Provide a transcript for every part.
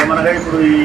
ఏమనగా ఇప్పుడు ఈ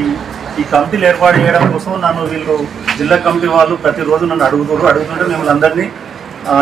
ఈ కమిటీలు ఏర్పాటు చేయడం కోసం నన్ను వీళ్ళు జిల్లా కమిటీ వాళ్ళు ప్రతిరోజు నన్ను అడుగుతారు అడుగుతుంటే మిమ్మల్ని అందరినీ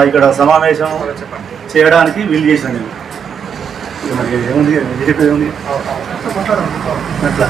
ఇక్కడ సమావేశం చేయడానికి వీలు చేశాను నేను. మరి ఏముంది? ఏముంది? అట్లా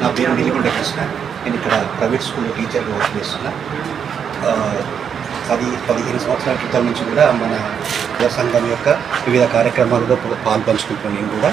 నా పేరు నిలికొండ కృష్ణ. నేను ఇక్కడ ప్రైవేట్ స్కూల్లో టీచర్గా వర్క్ చేస్తున్నా. పది పదిహేను సంవత్సరాల క్రితం నుంచి కూడా మన విద్యా సంఘం యొక్క వివిధ కార్యక్రమాల్లో పా- పాల్పంచుకుంటున్నాను నేను కూడా.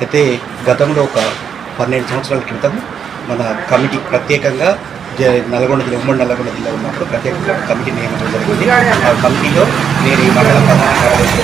అయితే గతంలో ఒక పన్నెండు సంవత్సరాల క్రితం మన కమిటీ ప్రత్యేకంగా నల్గొండ జిల్లా ఉమ్మడి నల్గొండ జిల్లా ఉన్నప్పుడు ప్రత్యేకంగా కమిటీ నియమించడం జరిగింది. ఆ కమిటీలో నేను ఈ మండల ప్రధాన కార్యదర్శి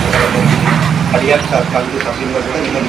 హరియాణ కాంగ్రెస్ సభ్యులుగా కూడా నేను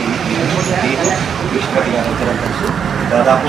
నేను విష్ణుపతి గారు ఇద్దరం దాదాపు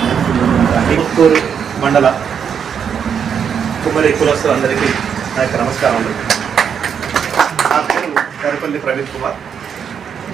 ముత్తూరు మండల కుమరి కులస్తులందరికీ నా యొక్క నమస్కారం కరిపల్లి ప్రవీణ్ కుమార్.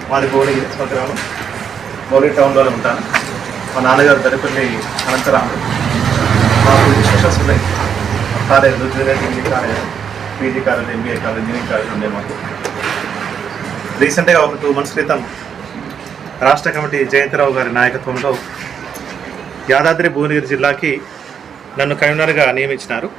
మాది భువనగిరి స్వగ్రామం భువనగిరి టౌన్లోనే ఉంటాను. మా నాన్నగారు దరిపల్లి అనంతరాముడు మాకు ఇన్స్టిట్యూషన్స్ ఉన్నాయి. కాలేజీలు junior degree college PG college MBA college engineering college ఉండే మాకు. రీసెంట్గా ఒక టూ మంత్స్ క్రితం రాష్ట్ర కమిటీ జయంతిరావు గారి నాయకత్వంలో యాదాద్రి భువనగిరి జిల్లాకి నన్ను కన్వీనర్గా నియమించినారు.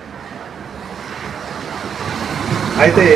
అయితే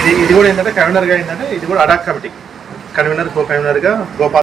ఇది ఇది కూడా ఏంటంటే కన్వీనర్గా ఏంటంటే ఇది కూడా అడాక్ కమిటీ కన్వీనర్ కో కన్వీనర్గా గోపాల్